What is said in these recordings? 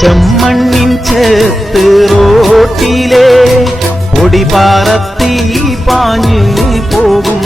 ചെമ്മണ്ണിൻ ചേത്ത് റോട്ടിലെ പൊടിപാറത്തി പാഞ്ഞു പോകും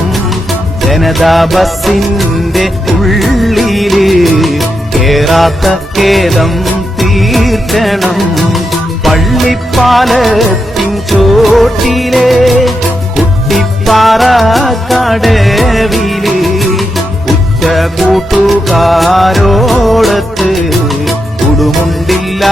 ജനതാ ബസിന്റെ ഉള്ളിൽ കേറാത്ത കേദം തീർക്കണം പള്ളിപ്പാലത്തിൻ ചോട്ടിലെ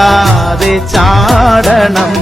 ഉടുമുണ്ടില്ലാതെ ചാടണം.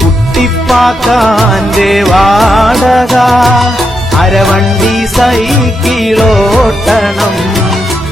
കുട്ടിപ്പാക്കാന്റെ വാടക അരവണ്ടി സൈക്കിളോട്ടണം.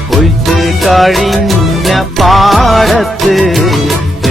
കൊയ്ത്ത് കഴിഞ്ഞ പാടത്ത്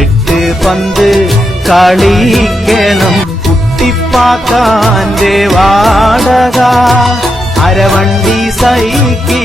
എട്ട് പന്ത് കളിക്കണം. കുട്ടിപ്പാക്കാന്റെ വാടക അരവണ്ടി സൈക്കിളോട്ടണം.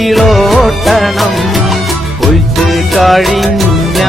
കൊയ്ത്ത് കഴിഞ്ഞ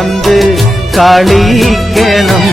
പാടത്ത് എട്ട് പന്ത് കളിക്കണം